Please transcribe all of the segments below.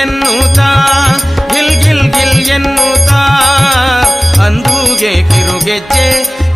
ಎನ್ನುತ್ತಾ? ಗಿಲ್ ಗಿಲ್ ಗಿಲ್ ಎನ್ನುತ್ತಾ? ಅಂದೂಗೆ ಕಿರುಗೆಜ್ಜೆ,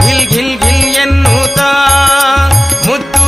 ಗಿಲ್ ಗಿಲ್ ಗಿಲ್ ಎನ್ನುತ್ತಾ? ಮುದ್ದು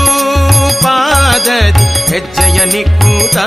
ಪಾದದಿ ಹೆಜ್ಜೆಯ ನಿಕ್ಕೂತ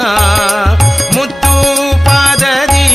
ಮುದ್ದು ಪಾದದಿ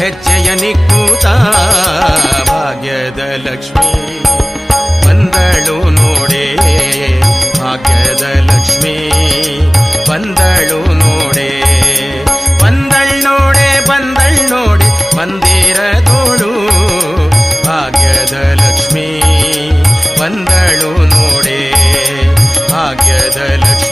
ಹೆಜ್ಜೆಯ ನಿಕ್ಕೂತ ಭಾಗ್ಯದ ಲಕ್ಷ್ಮೀ.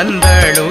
ಬಂದಳು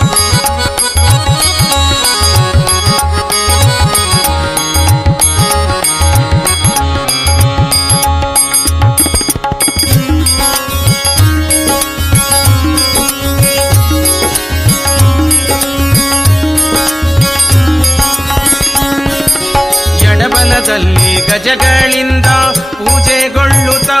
ಎಡಬಲದಲ್ಲಿ ಗಜಗಳಿಂದ ಪೂಜೆಗೊಳ್ಳುತ್ತಾ.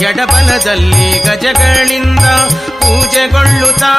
ಎಡಬಲದಲ್ಲಿ ಗಜಗಳಿಂದ ಪೂಜೆಗೊಳ್ಳುತ್ತಾ.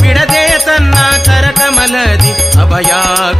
ಬಿಡದೆ ತನ್ನ ಕರಕಮಲದಿ ಅಭಯ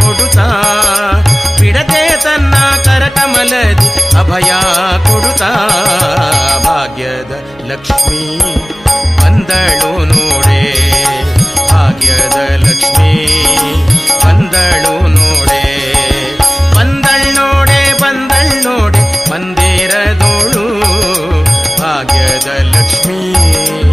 ಕೊಡುತ್ತಾ. ಬಿಡದೆ ತನ್ನ ಕರಕಮಲದಿ ಅಭಯ ಕೊಡುತ್ತಾ. ಭಾಗ್ಯದ ಲಕ್ಷ್ಮೀ, ಬಂದಳು ನೋಡೆ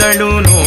ಬಂದಳು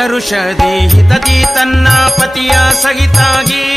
ನೋಡೆ ಅತಿ ಹರುಷದಿ ಹಿತದಿ ತನ್ನ ಪತಿಯ ಸಹಿತಾಗಿ.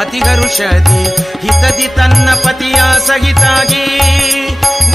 ಅತಿಗರುಷದಿ ಹಿತದಿ ತನ್ನ ಪತಿಯ ಸಹಿತಾಗಿ.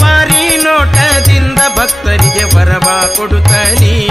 ಮಾರಿ ನೋಟದಿಂದ ಭಕ್ತರಿಗೆ ವರವ ಕೊಡುತ್ತಲಿ.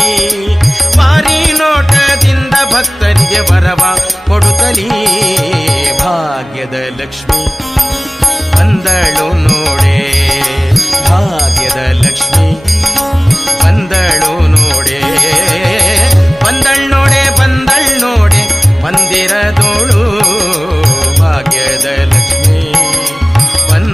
ಮಾರಿ ನೋಟದಿಂದ ಭಕ್ತರಿಗೆ ವರವ ಕೊಡುತ್ತಲಿ. ಭಾಗ್ಯದ ಲಕ್ಷ್ಮಿ.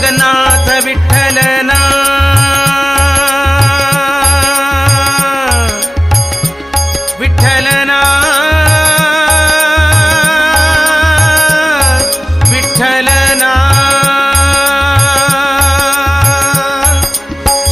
ಜಗನ್ನಾಥ ವಿಠಲನ ವಿಠಲನ ವಿಠಲನ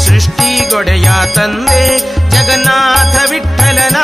ಸೃಷ್ಟಿ ಗೊಡೆಯ ತಂದೆ ಜಗನ್ನಾಥ ವಿಠಲನ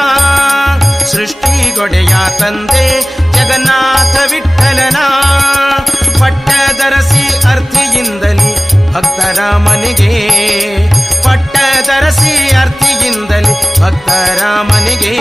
ಸೃಷ್ಟಿ ಗೊಡೆಯ ತಂದೆ ಜಗನ್ನಾಥ ವಿಠಲನ ಅರ್ಥಿಯಿಂದಲಿ ಭಕ್ತರ ಮನೆಗೆ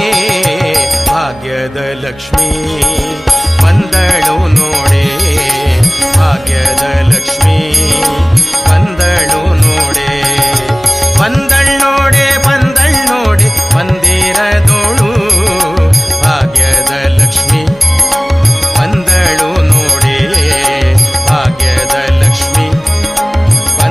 ಭಾಗ್ಯದ ಲಕ್ಷ್ಮೀ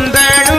வந்தட